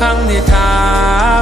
ครั้งที่ถา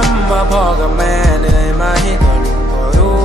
มว่าพ่อกับแม่เหนื่อยไหมก็ลูกก็รู้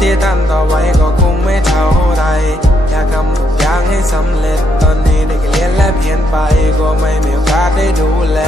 ที่ท่านต่อไว้ก็คงไม่เท่าไรอยากทำทุกอย่างให้สำเร็จตอนนี้ได้เรียนและเพียนไปก็ไม่มีโอกาสได้ดูแล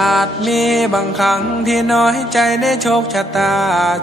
อาจมีบางครั้งที่น้อยใจในโชคชะตา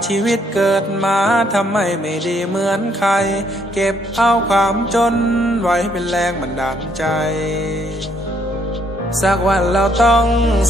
ชีวิตเกิดมาทำไมไม่ดีเหมือนใคร เก็บเอาความจนไว้เป็นแรงบันดาลใจ สักวันเราต้อง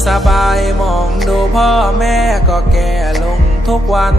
สบายมองดูพ่อแม่ก็แก่ลงทุกวัน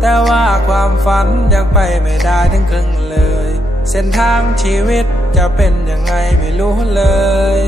แต่ว่าความฝันยังไปไม่ได้ถึงครึ่งเลย เส้นทางชีวิตจะเป็นยังไงไม่รู้เลย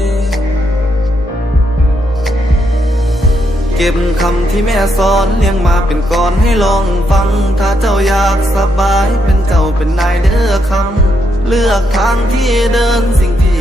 เก็บคำที่แม่สอนเลี้ยงมาเป็นก่อนให้ลองฟัง ถ้าเจ้าอยากสบายเป็นเจ้าเป็นนายเด้อคำเลือกทางที่เดินสิ่งที่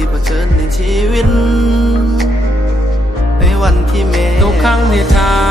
ที่ถา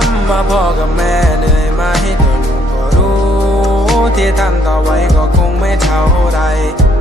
มว่าพ่อกับแม่เหนื่อยไหมก็ลูกก็รู้ ที่ท่านต่อไว้ก็คงไม่เท่าไร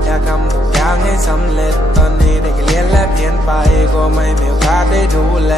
อยากทำทุกอย่างให้สำเร็จตอนนี้ได้เรียนและเพียนไปก็ไม่มีโอกาสได้ดูแล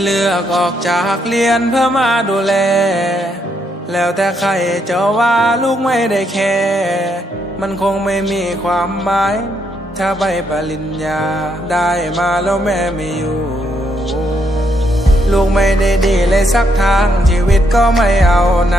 เลือกออกจากเรียนเพื่อมาดูแล แล้วแต่ใครจะว่าลูกไม่ได้แคร์มันคงไม่มีความหมาย ถ้าใบปริญญาได้มาแล้วแม่ไม่อยู่ ลูกไม่ได้ดีเลยสักทาง ชีวิตก็ไม่เอาไหน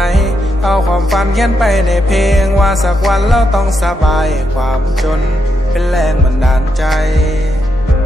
เอาความฝันเขียนไปในเพลงว่าสักวันเราต้องสบายความจนเป็นแรงบันดาลใจ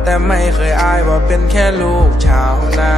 แต่ไม่เคยอายว่าเป็นแค่ลูกชาวนา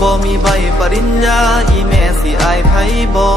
บ่มีใบปริญญาอีแม่สิอายไผบ่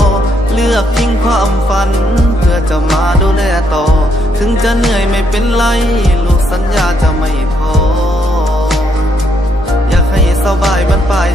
เลือกทิ้งความฝัน เพื่อจะมาดูแลต่อ ถึงจะเหนื่อยไม่เป็นไร ลูกสัญญาจะไม่ท้อ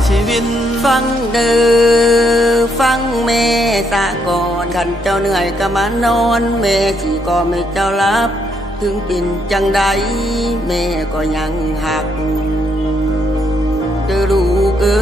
ชีวิต ฟังเด้อฟังแม่สะก่อนขันเจ้าเหนื่อยก็มานอนแม่สิก็ไม่เจ้ารับ ถึงเป็นจังใดแม่ก็ยังหักเด้อลูกเอ้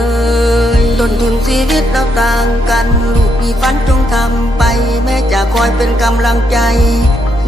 ยต้นทุนชีวิตเราต่างกัน ลูกมีฝันจงทำไป แม่จะคอยเป็นกำลังใจ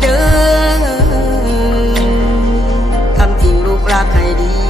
เด้อทำสิ่งลูกรักให้ดี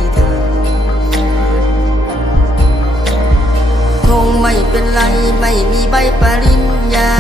เป็นไรไม่มีใบปริญญา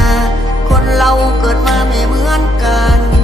คนเราเกิดมาไม่เหมือนกัน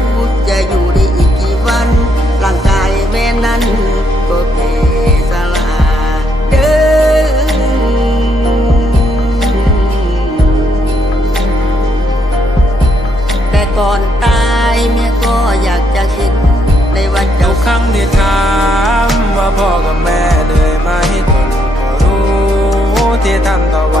กับแม่เหนื่อยไหมก็ลูกก็รู้ที่ท่านต่อไว้